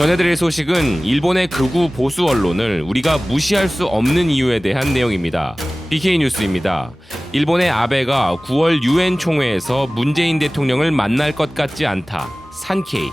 전해드릴 소식은 일본의 극우 보수 언론을 우리가 무시할 수 없는 이유에 대한 내용입니다. BK 뉴스입니다. 일본의 아베가 9월 유엔 총회에서 문재인 대통령을 만날 것 같지 않다. 산케이.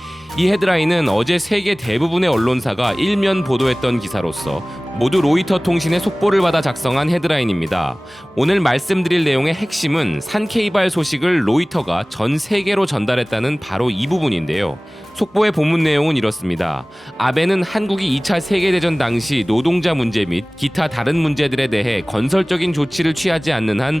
이 헤드라인은 어제 세계 대부분의 언론사가 일면 보도했던 기사로서 모두 로이터 통신의 속보를 받아 작성한 헤드라인입니다. 오늘 말씀드릴 내용의 핵심은 산케이발 소식을 로이터가 전 세계로 전달했다는 바로 이 부분인데요. 속보의 본문 내용은 이렇습니다. 아베는 한국이 2차 세계대전 당시 노동자 문제 및 기타 다른 문제들에 대해 건설적인 조치를 취하지 않는 한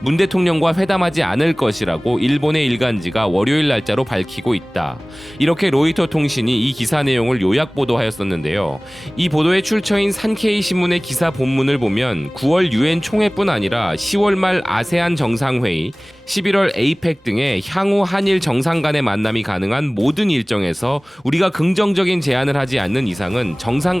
문 대통령과 회담하지 않을 것이라고 일본의 일간지가 월요일 날짜로 밝히고 있다. 이렇게 로이터 통신이 이 기사 내용을 요약 보도하였었는데요. 이 보도의 출처인 산케이 신문의 기사 본문을 보면 9월 유엔 총회뿐 아니라 10월 말 아세안 정상회의 11월 에이펙 등의 향후 한일 정상 간의 만남이 가능한 모든 일정에서 우리가 긍정적인 제안을 하지 않는 이상은 정상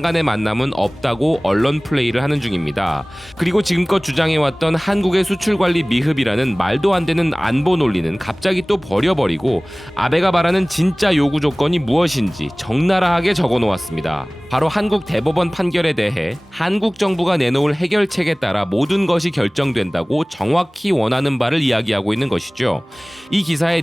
간의 만남은 없다고 언론 플레이를 하는 중입니다. 그리고 지금껏 주장해왔던 한국의 수출 관리 미흡이라는 말도 안 되는 안보 논리는 갑자기 또 버려버리고 아베가 말하는 진짜 요구 조건이 무엇인지 적나라하게 적어 놓았습니다. 바로 한국 대법원 판결에 대해 한국 정부가 내놓을 해결책에 따라 모든 것이 결정된다고 정확히 원하는 바를 이야기하고 있는 것이죠. 이 기사의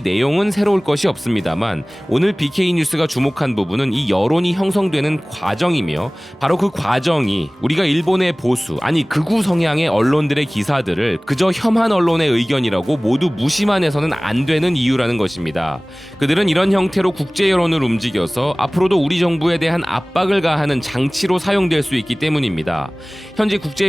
내용은 새로울 것이 없습니다만 오늘 BK 뉴스가 주목한 부분은 이 여론이 형성되는 과정이며 바로 그 과정이 우리가 일본의 보수 아니 극우 성향의 언론들의 기사들을 그저 혐한 언론의 의견이라고 모두 무시만 해서는 안 되는 이유라는 것입니다. 그들은 이런 형태로 국제 여론을 움직여서 앞으로도 우리 정부에 대한 압박을 가하는 장치로 사용될 수 있기 때문입니다. 현재 국제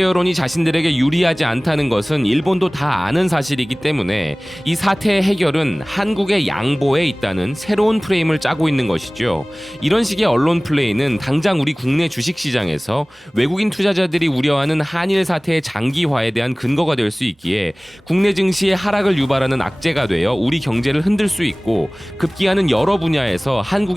여론이 자신들에게 유리하지 않다는 것은 일본도 다 아는 사실이기 때문에 이 사태의 해결은 한국의 양보에 있다는 새로운 프레임을 짜고 있는 것이죠. 이런 식의 언론 플레이는 당장 우리 국내 주식 시장에서 외국인 투자자들이 우려하는 한일 사태의 장기화에 대한 근거가 될 수 있기에 국내 증시의 하락을 유발하는 악재가 되어 우리 경제를 흔들 수 있고 급기야는 여러 분야에서 한국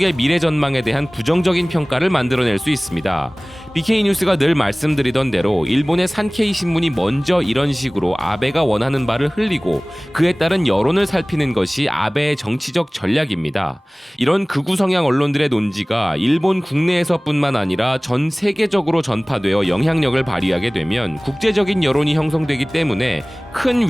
의 미래 전망에 대한 부정적인 평가를 만들어낼 수 있습니다. BK 뉴스가 늘 말씀드리던 대로 일본의 산케이 신문이 먼저 이런 식으로 아베가 원하는 바를 흘리고 그에 따른 여론을 살피는 것이 아베의 정치적 전략입니다. 이런 극우 성향 언론들의 논지가 일본 국내에서뿐만 아니라 전 세계적으로 전파되어 영향력을 발휘하게 되면 국제적인 여론이 형성되기 때문에 큰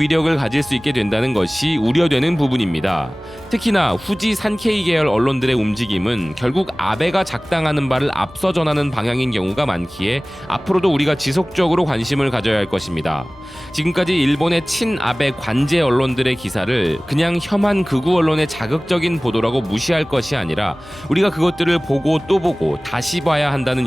위력을 가질 수 있게 된다는 것이 우려되는 부분입니다. 특히나 후지 산케이 계열 언론들의 움직임은 결국 아베가 작당하는 바를 앞서 전하는 방향인 경우가 많기에 앞으로도 우리가 지속적으로 관심을 가져야 할 것입니다. 지금까지 일본의 친아베 관제 언론들의 기사를 그냥 혐한 극우 언론의 자극적인 보도라고 무시할 것이 아니라 우리가 그것들을 보고 또 보고 다시 봐야 한다는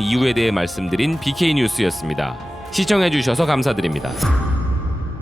이유에 대해 말씀드린 BK 뉴스였습니다. 시청해주셔서 감사드립니다.